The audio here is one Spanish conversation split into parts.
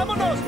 ¡Vámonos!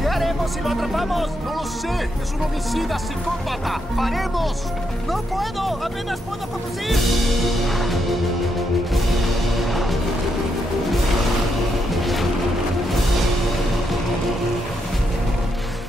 ¿Qué haremos si lo atrapamos? No lo sé. Es un homicida psicópata. ¡Paremos! ¡No puedo! ¡Apenas puedo conducir!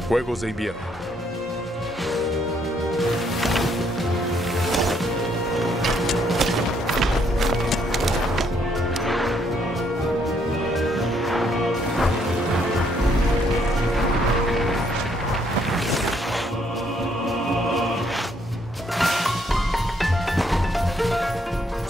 Juegos de invierno.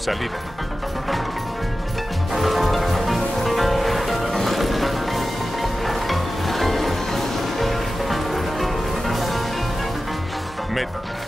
Salida. Meta.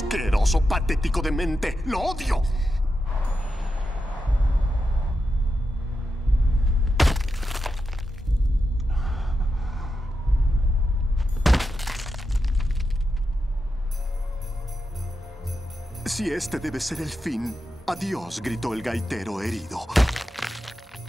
Asqueroso, patético de mente. ¡Lo odio! Si este debe ser el fin, adiós, gritó el gaitero herido.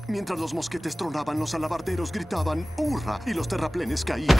Mientras los mosquetes tronaban, los alabarderos gritaban ¡Hurra! y los terraplenes caían.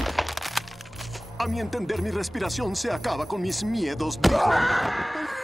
A mi entender, mi respiración se acaba con mis miedos.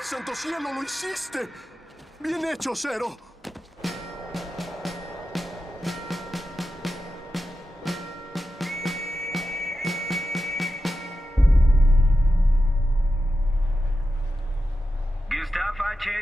¡Santo cielo, lo hiciste! Bien hecho, Cero.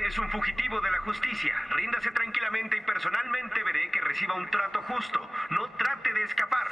Es un fugitivo de la justicia. Ríndase tranquilamente y personalmente veré que reciba un trato justo. No trate de escapar.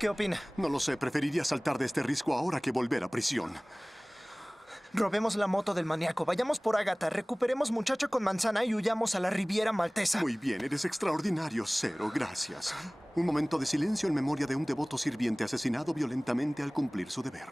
¿Qué opina? No lo sé, preferiría saltar de este risco ahora que volver a prisión. Robemos la moto del maníaco, vayamos por Agatha, recuperemos muchacho con manzana y huyamos a la Riviera Maltesa. Muy bien, eres extraordinario, Cero, gracias. Un momento de silencio en memoria de un devoto sirviente asesinado violentamente al cumplir su deber.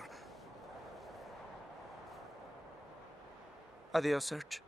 Adiós, Serge.